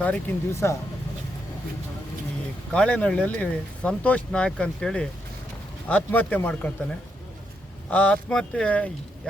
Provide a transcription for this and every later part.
ತಾರೀಕಿನ ದಿವಸ ಈ ಕಾಳೆನಹಳ್ಳಿಯಲ್ಲಿ ಸಂತೋಷ್ ನಾಯಕ್ ಅಂತೇಳಿ ಆತ್ಮಹತ್ಯೆ ಮಾಡ್ಕೊಳ್ತಾನೆ. ಆ ಆತ್ಮಹತ್ಯೆ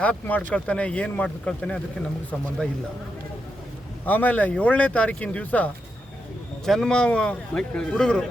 ಯಾಕೆ ಮಾಡ್ಕೊಳ್ತಾನೆ ಏನು ಮಾಡ್ಕೊಳ್ತಾನೆ ಅದಕ್ಕೆ ನಮಗೆ ಸಂಬಂಧ ಇಲ್ಲ. ಆಮೇಲೆ ಏಳನೇ ತಾರೀಕಿನ ದಿವಸ ಜನ್ಮ ಹುಡುಗರು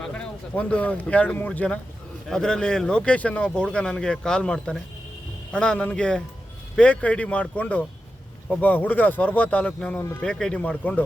ಒಂದು ಎರಡು ಮೂರು ಜನ ಅದರಲ್ಲಿ ಲೊಕೇಶನ್ ಅನ್ನೋ ಒಬ್ಬ ಹುಡುಗ ನನಗೆ ಕಾಲ್ ಮಾಡ್ತಾನೆ. ಅಣ್ಣ ನನಗೆ ಫೇಕ್ ಐ ಡಿ ಮಾಡಿಕೊಂಡು ಒಬ್ಬ ಹುಡುಗ ಸೊರಬ ತಾಲೂಕಿನವನು ಒಂದು ಫೇಕ್ ಐ ಡಿ ಮಾಡಿಕೊಂಡು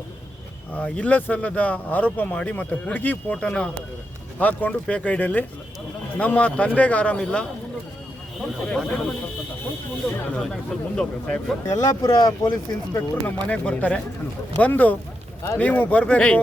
ಇಲ್ಲ ಸಲ್ಲದ ಆರೋಪ ಮಾಡಿ ಮತ್ತು ಹುಡುಗಿ ಫೋಟೋನ ಹಾಕ್ಕೊಂಡು ಫೇಕ್ ಐ ಡಿಯಲ್ಲಿ ನಮ್ಮ ತಂದೆಗೆ ಆರಾಮಿಲ್ಲ. ಯಲ್ಲಾಪುರ ಪೊಲೀಸ್ ಇನ್ಸ್ಪೆಕ್ಟರ್ ನಮ್ಮ ಮನೆಗೆ ಬರ್ತಾರೆ. ಬಂದು ನೀವು ಬರಬೇಕು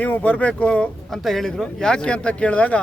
ನೀವು ಬರಬೇಕು ಅಂತ ಹೇಳಿದರು. ಯಾಕೆ ಅಂತ ಕೇಳಿದಾಗ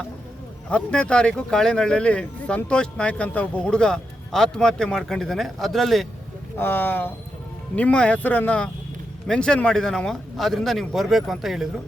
ಹತ್ತನೇ ತಾರೀಕು ಕಾಳೆನಹಳ್ಳಿಯಲ್ಲಿ ಸಂತೋಷ್ ನಾಯ್ಕ್ ಅಂತ ಒಬ್ಬ ಹುಡುಗ ಆತ್ಮಹತ್ಯೆ ಮಾಡ್ಕೊಂಡಿದ್ದಾನೆ. ಅದರಲ್ಲಿ ನಿಮ್ಮ ಹೆಸರನ್ನು ಮೆನ್ಷನ್ ನಾವು. ಆದ್ದರಿಂದ ನೀವು ಬರಬೇಕು ಅಂತ ಹೇಳಿದರು.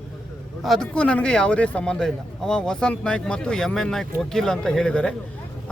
ಅದಕ್ಕೂ ನನಗೆ ಯಾವುದೇ ಸಂಬಂಧ ಇಲ್ಲ. ಅವ ವಸಂತ್ ನಾಯ್ಕ್ ಮತ್ತು ಎಂ ಎನ್ ನಾಯ್ಕ್ ವಕೀಲ ಅಂತ ಹೇಳಿದ್ದಾರೆ.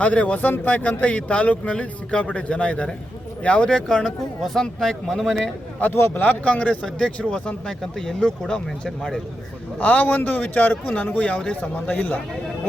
ಆದರೆ ವಸಂತ್ ನಾಯ್ಕ್ ಅಂತ ಈ ತಾಲೂಕಿನಲ್ಲಿ ಸಿಕ್ಕಾಪಟ್ಟೆ ಜನ ಇದ್ದಾರೆ. ಯಾವುದೇ ಕಾರಣಕ್ಕೂ ವಸಂತ್ ನಾಯ್ಕ್ ಮನಮನೆ ಅಥವಾ ಬ್ಲಾಕ್ ಕಾಂಗ್ರೆಸ್ ಅಧ್ಯಕ್ಷರು ವಸಂತ್ ನಾಯ್ಕ್ ಅಂತ ಎಲ್ಲೂ ಕೂಡ ಮೆನ್ಷನ್ ಮಾಡಿಲ್ಲ. ಆ ಒಂದು ವಿಚಾರಕ್ಕೂ ನನಗೂ ಯಾವುದೇ ಸಂಬಂಧ ಇಲ್ಲ.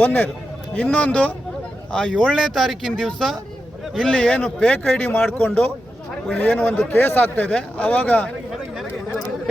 ಒಂದನೇದು ಇನ್ನೊಂದು, ಆ ಏಳನೇ ತಾರೀಕಿನ ದಿವಸ ಇಲ್ಲಿ ಏನು ಪೇಕ್ ಐ ಡಿ ಮಾಡಿಕೊಂಡು ಏನು ಒಂದು ಕೇಸ್ ಆಗ್ತಾ ಇದೆ. ಅವಾಗ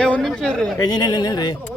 ಏ ಒಂದು ನಿಮಿಷ ಇರ್ರಿ.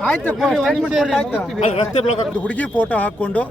ಆಯ್ತಪ್ಪ ಒಂದ್ ನಿಮಿಷ ಇರ್ರಿ. ಆಯ್ತು. ಹುಡುಗಿ ಫೋಟೋ ಹಾಕ್ಕೊಂಡು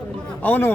ಅವನು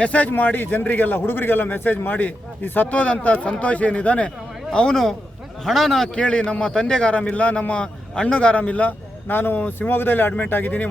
ಮೆಸೇಜ್ ಮಾಡಿ ಜನರಿಗೆಲ್ಲ ಹುಡುಗರಿಗೆಲ್ಲ ಮೆಸೇಜ್ ಮಾಡಿ ಈ ಸತ್ತೋದಂಥ ಸಂತೋಷ ಏನಿದ್ದಾನೆ ಅವನು ಹಣನ ಕೇಳಿ ನಮ್ಮ ತಂದೆಗೆ ಆರಾಮಿಲ್ಲ ನಮ್ಮ ಅಣ್ಣಗೆ ಆರಾಮಿಲ್ಲ. ನಾನು ಶಿವಮೊಗ್ಗದಲ್ಲಿ ಅಡ್ಮಿಂಟ್ ಆಗಿದ್ದೀನಿ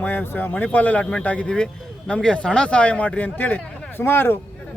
ಮಣಿಪಾಲಲ್ಲಿ ಅಡ್ಮಿಂಟ್ ಆಗಿದ್ದೀವಿ. ನಮಗೆ ಹಣ ಸಹಾಯ ಮಾಡಿರಿ ಅಂತೇಳಿ ಸುಮಾರು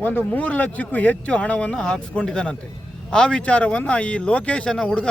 ಒಂದು ಮೂರು ಲಕ್ಷಕ್ಕೂ ಹೆಚ್ಚು ಹಣವನ್ನು ಹಾಕ್ಸ್ಕೊಂಡಿದ್ದಾನಂತೆ. ಆ ವಿಚಾರವನ್ನು ಈ ಲೋಕೇಶ್ ಹುಡುಗ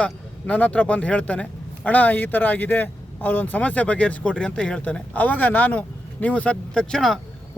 ನನ್ನ ಹತ್ರ ಬಂದು ಹೇಳ್ತಾನೆ. ಅಣ್ಣ, ಈ ಥರ ಆಗಿದೆ. ಅವರೊಂದು ಸಮಸ್ಯೆ ಬಗೆಹರಿಸ್ಕೊಡ್ರಿ ಅಂತ ಹೇಳ್ತಾನೆ. ಆವಾಗ ನಾನು, ನೀವು ಸದ್, ತಕ್ಷಣ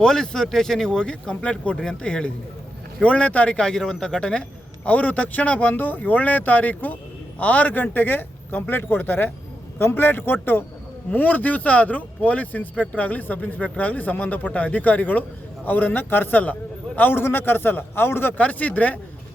ಪೊಲೀಸ್ ಸ್ಟೇಷನಿಗೆ ಹೋಗಿ ಕಂಪ್ಲೇಂಟ್ ಕೊಡ್ರಿ ಅಂತ ಹೇಳಿದ್ದೀನಿ. ಏಳನೇ ತಾರೀಕು ಆಗಿರುವಂಥ ಘಟನೆ. ಅವರು ತಕ್ಷಣ ಬಂದು ಏಳನೇ ತಾರೀಕು ಆರು ಗಂಟೆಗೆ ಕಂಪ್ಲೇಂಟ್ ಕೊಡ್ತಾರೆ. ಕಂಪ್ಲೇಂಟ್ ಕೊಟ್ಟು ಮೂರು ದಿವಸ ಆದರೂ ಪೊಲೀಸ್ ಇನ್ಸ್ಪೆಕ್ಟರ್ ಆಗಲಿ, ಸಬ್ ಇನ್ಸ್ಪೆಕ್ಟರ್ ಆಗಲಿ ಸಂಬಂಧಪಟ್ಟ ಅಧಿಕಾರಿಗಳು ಅವರನ್ನು ಕರೆಸಲ್ಲ. ಆ ಹುಡುಗನ್ನ ಕರೆಸಲ್ಲ. ಆ ಹುಡುಗ ಕರೆಸಿದ್ರೆ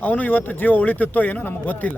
ಅವನು ಇವತ್ತು ಜೀವ ಉಳಿತಿತ್ತೋ ಏನೋ ನಮಗೆ ಗೊತ್ತಿಲ್ಲ.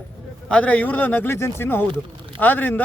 ಆದರೆ ಇವ್ರದ್ದು ನೆಗ್ಲಿಜೆನ್ಸಿನೂ ಹೌದು. ಆದ್ದರಿಂದ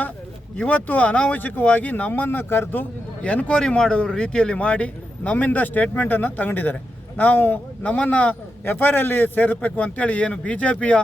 ಇವತ್ತು ಅನಾವಶ್ಯಕವಾಗಿ ನಮ್ಮನ್ನು ಕರೆದು ಎನ್ಕ್ವೈರಿ ಮಾಡೋ ರೀತಿಯಲ್ಲಿ ಮಾಡಿ ನಮ್ಮಿಂದ ಸ್ಟೇಟ್ಮೆಂಟನ್ನು ತಗೊಂಡಿದ್ದಾರೆ ನಾವು ನಮ್ಮನ್ನು ಎಫ್ ಐ ಆರಲ್ಲಿ ಸೇರಿಸಬೇಕು ಅಂತೇಳಿ ಏನು ಬಿ ಜೆ ಪಿಯ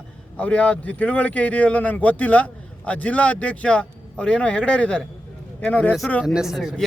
ಅವ್ರು ಯಾವ ತಿಳುವಳಿಕೆ ಇದೆಯಲ್ಲೋ ನನಗೆ ಗೊತ್ತಿಲ್ಲ. ಆ ಜಿಲ್ಲಾ ಅಧ್ಯಕ್ಷ ಅವ್ರು ಏನೋ ಹೆಗಡೆರಿದ್ದಾರೆ. ಏನೋ ಅವ್ರ ಹೆಸರು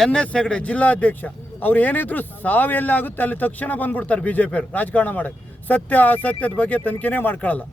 ಎನ್ ಎಸ್ ಹೆಗಡೆ. ಜಿಲ್ಲಾ ಅಧ್ಯಕ್ಷ. ಅವ್ರು ಏನಿದ್ರು ಸಾವು ಎಲ್ಲಿ ಆಗುತ್ತೆ ಅಲ್ಲಿ ತಕ್ಷಣ ಬಂದ್ಬಿಡ್ತಾರೆ ಬಿ ಜೆ ಪಿಯವರು ರಾಜಕಾರಣ ಮಾಡೋಕ್ಕೆ. ಸತ್ಯ ಅಸತ್ಯದ ಬಗ್ಗೆ ತನಿಖೆನೇ ಮಾಡ್ಕೊಳ್ಳಲ್ಲ.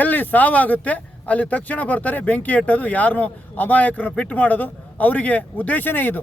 ಎಲ್ಲಿ ಸಾವಾಗುತ್ತೆ, ಅಲ್ಲಿ ತಕ್ಷಣ ಬರ್ತಾರೆ, ಬೆಂಕಿ ಇಟ್ಟೋದು ಯಾರನ್ನೋ ಅಮಾಯಕರನ್ನು ಫಿಟ್ ಮಾಡೋದು, ಅವರಿಗೆ ಉದ್ದೇಶನೇ ಇದು.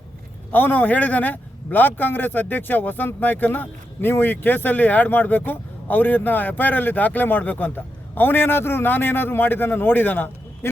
ಅವನು ಹೇಳಿದ್ದಾನೆ ಬ್ಲಾಕ್ ಕಾಂಗ್ರೆಸ್ ಅಧ್ಯಕ್ಷ ವಸಂತ್ ನಾಯ್ಕನ್ನು ನೀವು ಈ ಕೇಸಲ್ಲಿ ಆ್ಯಡ್ ಮಾಡಬೇಕು, ಅವ್ರನ್ನ ಎಫ್ ಐ ಆರಲ್ಲಿ ದಾಖಲೆ ಮಾಡಬೇಕು ಅಂತ. ಅವನೇನಾದರೂ, ನಾನೇನಾದರೂ ಮಾಡಿದ್ದಾನ ನೋಡಿದಾನ?